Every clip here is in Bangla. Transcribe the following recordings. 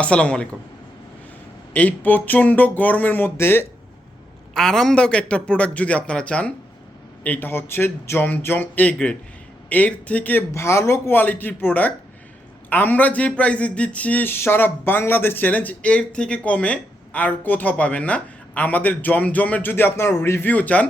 আসসালামু আলাইকুম। এই প্রচণ্ড গরমের মধ্যে আরামদায়ক একটা প্রোডাক্ট যদি আপনারা চান, এইটা হচ্ছে জমজম এ গ্রেড এর থেকে ভালো কোয়ালিটির প্রোডাক্ট আমরা যে প্রাইসে দিচ্ছি সারা বাংলাদেশ চ্যালেঞ্জ এর থেকে কমে আর কোথাও পাবেন না। আমাদের জমজমের যদি আপনারা রিভিউ চান,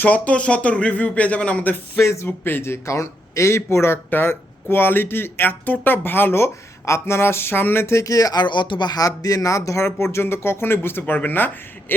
শত শত রিভিউ পেয়ে যাবেন আমাদের ফেসবুক পেজে কারণ এই প্রোডাক্টটার কোয়ালিটি এতটা ভালো আপনারা সামনে থেকে আর অথবা হাত দিয়ে না ধরা পর্যন্ত কখনোই বুঝতে পারবেন না।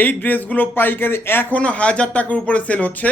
এই ড্রেসগুলো পাইকারি এখনও হাজার টাকার উপরে সেল হচ্ছে।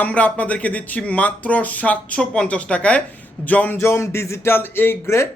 আমরা আপনাদেরকে দিচ্ছি মাত্র সাতশো পঞ্চাশ টাকায় Zamzam digital A grade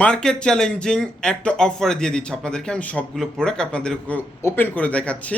market challenging একটা অফার দিয়ে দিচ্ছি আপনাদেরকে। আমি সবগুলো প্রোডাক্ট আপনাদেরকে ওপেন করে দেখাচ্ছি।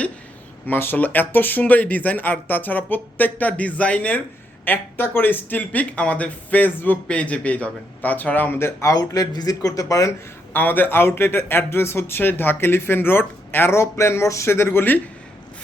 মার্শাল্লাহ এত সুন্দর এই ডিজাইন আর তাছাড়া প্রত্যেকটা ডিজাইনের একটা করে স্টিল পিক আমাদের ফেসবুক পেজে পেয়ে যাবেন। তাছাড়া আমাদের আউটলেট ভিজিট করতে পারেন। আমাদের আউটলেটের অ্যাড্রেস হচ্ছে ঢাকা এলিফেন্ট রোড অ্যারোপ্লেন মসজিদের গলি।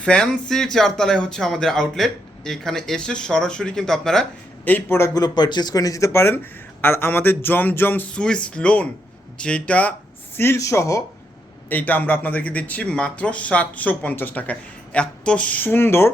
ফ্যান্সি চারতলায় হচ্ছে আমাদের আউটলেট এখানে এসে সরাসরি কিন্তু আপনারা এই প্রোডাক্টগুলো পারচেস করে নিয়ে যেতে পারেন। আর আমাদের জমজম সুইস লোন যেটা সিল সহ, এইটা আমরা আপনাদেরকে দিচ্ছি মাত্র সাতশো পঞ্চাশ টাকায়। এত সুন্দর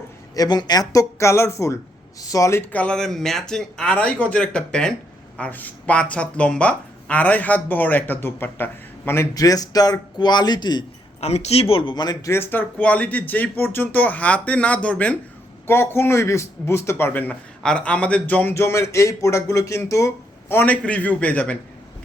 এবং এত কালারফুল সলিড কালারের ম্যাচিং আড়াই গজের একটা প্যান্ট আর পাঁচ হাত লম্বা, আড়াই হাত বহর একটা দোপাট্টা। মানে ড্রেসটার কোয়ালিটি আমি কি বলব? মানে ড্রেসটার কোয়ালিটি যেই পর্যন্ত হাতে না ধরবেন, কখনোই বুঝ- বুঝতে পারবেন না। আর আমাদের জমজমের এই প্রোডাক্টগুলো কিন্তু অনেক রিভিউ পেয়ে যাবেন।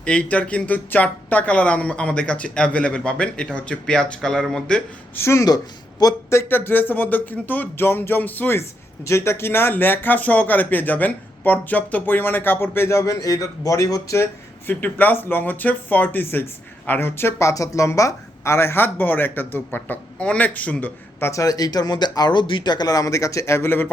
এইটার কিন্তু চারটা কালার আমাদের কাছে অ্যাভেলেবেল পাবেন। এটা হচ্ছে পেঁয়াজ কালারের মধ্যে সুন্দর। প্রত্যেকটা ড্রেসের মধ্যে কিন্তু জমজম সুইস যেটা কিনা লেখা সহকারে পেয়ে যাবেন। পর্যাপ্ত পরিমাণে কাপড় পেয়ে যাবেন। এইটার বডি হচ্ছে ফিফটি প্লাস লং হচ্ছে ফর্টি সিক্স আর হচ্ছে পাঁচ হাত লম্বা, আড়াই হাত বহরে একটা দুপাট্টা। অনেক সুন্দর। তাছাড়া এইটার মধ্যে আরও দুইটা কালার আমাদের কাছে অ্যাভেলেবেল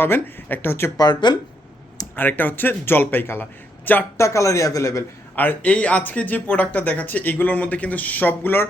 পাবেন। একটা হচ্ছে পার্পেল আর একটা হচ্ছে জলপাই কালার চারটা কালারই অ্যাভেলেবেল আর এই আজকে যে প্রোডাক্টটা দেখাচ্ছে, এগুলোর মধ্যে কিন্তু সবগুলোর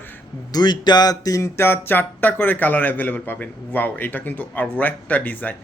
দুইটা, তিনটা, চারটা করে কালার অ্যাভেলেবেল পাবেন। ওয়াও এটা কিন্তু আরও একটা ডিজাইন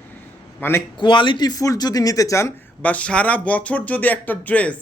মানে কোয়ালিটি ফুল যদি নিতে চান বা সারা বছর যদি একটা ড্রেস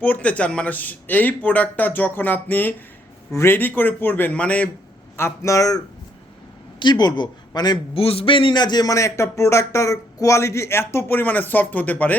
পরতে চান মানে এই প্রোডাক্টটা যখন আপনি রেডি করে পরবেন মানে আপনার, কি বলব? মানে বুঝবেনই না যে মানে একটা প্রোডাক্টটার কোয়ালিটি এত পরিমাণে সফট হতে পারে।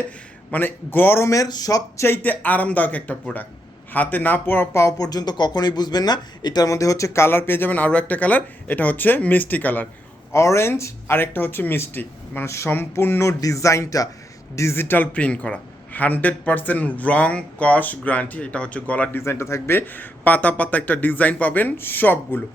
মানে গরমের সবচাইতে আরামদায়ক একটা প্রোডাক্ট হাতে না পড়া পাওয়া পর্যন্ত কখনোই বুঝবেন না। এটার মধ্যে হচ্ছে কালার পেয়ে যাবেন আরও একটা কালার এটা হচ্ছে মিষ্টি কালার অরেঞ্জ আর একটা হচ্ছে মিষ্টি। মানে সম্পূর্ণ ডিজাইনটা ডিজিটাল প্রিন্ট করা। হান্ড্রেড পার্সেন্ট রং কস গ্যারান্টি এটা হচ্ছে গলার ডিজাইনটা থাকবে। পাতা পাতা একটা ডিজাইন পাবেন, সবগুলো।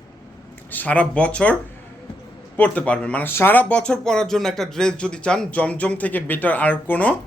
সারা বছর পড়তে পারবেন। মানে সারা বছর পরার জন্য একটা ড্রেস যদি চান, জমজম থেকে বেটার আর কোনো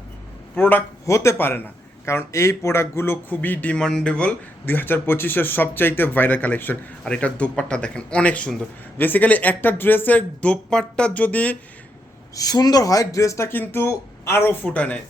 প্রোডাক্ট হতে পারে না। কারণ এই প্রোডাক্টগুলো খুবই ডিমান্ডেবল দুই হাজার পঁচিশের সবচাইতে ভাইরাল কালেকশন আর এটার দোপাট্টা দেখেন, অনেক সুন্দর। বেসিক্যালি একটা ড্রেসের দোপাট্টা যদি সুন্দর হয় ড্রেসটা কিন্তু আরও ফুটা নেয়।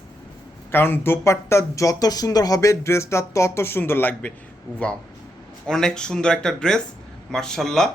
কারণ দোপাট্টা যত সুন্দর হবে ড্রেসটা তত সুন্দর লাগবে। ওয়াও অনেক সুন্দর একটা ড্রেস মার্শাল্লাহ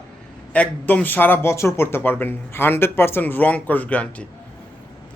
একদম সারা বছর পরতে পারবেন। হান্ড্রেড পার্সেন্ট রং কস গ্যারান্টি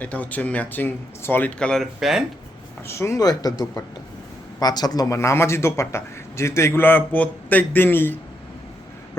এটা হচ্ছে ম্যাচিং সলিড কালারের প্যান্ট। আর সুন্দর একটা দোপাট্টা। পাঁচ সাত লম্বা নামাজি দোপাট্টা। যেহেতু এগুলো প্রত্যেক দিনই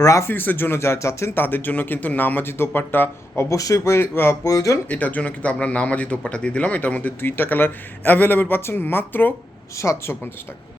রাফ ইউসের জন্য যারা চাচ্ছেন, তাদের জন্য কিন্তু নামাজি দোপাট্টা অবশ্যই প্রয়োজন। এটার জন্য কিন্তু আমরা নামাজি দোপাট্টা দিয়ে দিলাম। এটার মধ্যে দুইটা কালার অ্যাভেলেবেল পাচ্ছেন মাত্র সাতশো পঞ্চাশ টাকা।